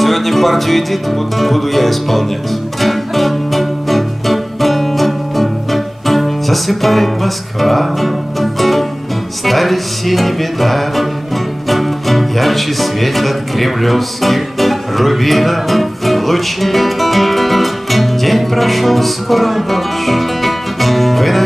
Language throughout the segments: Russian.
Сегодня партию Эдит буду, я исполнять. Засыпает Москва, стали синими дали, Ярче светят кремлевских рубинов лучи. День прошел, скоро ночь, вы, наверное,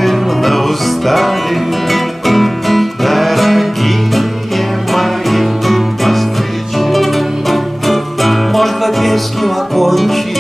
песню окончить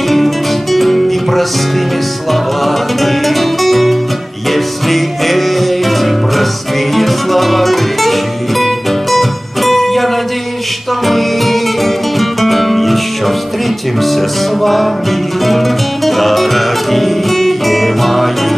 и простыми словами, Если эти простые слова речи. Я надеюсь, что мы еще встретимся с вами, Дорогие мои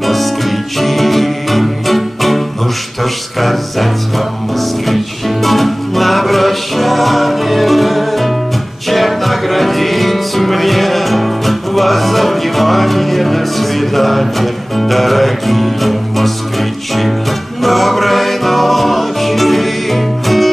москвичи. Ну что ж сказать вам, москвичи, на прощание, вас за внимание на свидание, дорогие москвичи. Доброй ночи,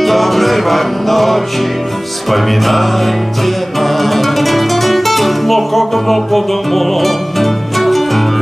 доброй вам ночи, вспоминайте нас. Но когда по домам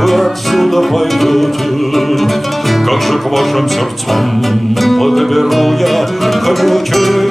вы отсюда пойдете, Как же к вашим сердцам подберу я ключи,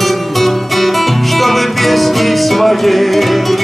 чтобы песней своей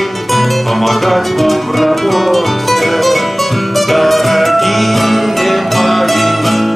помогать вам в работе, дорогие мои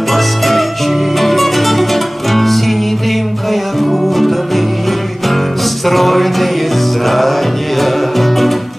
москвичи. Синей дымкой окутаны Стройные здания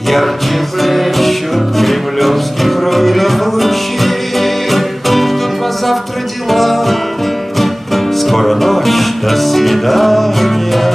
ярче блещут кремлевских руинов лучи. Ждут завтра дела, скоро ночь, до свидания,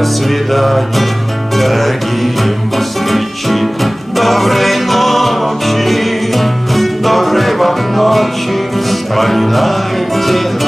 до свидания, дорогие москвичи. Доброй ночи, доброй вам ночи, вспоминайте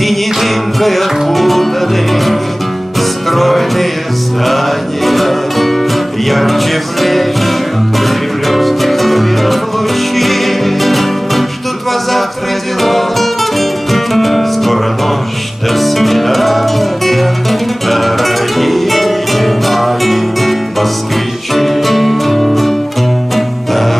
Синей дымкой окутаны Стройные здания ярче блещут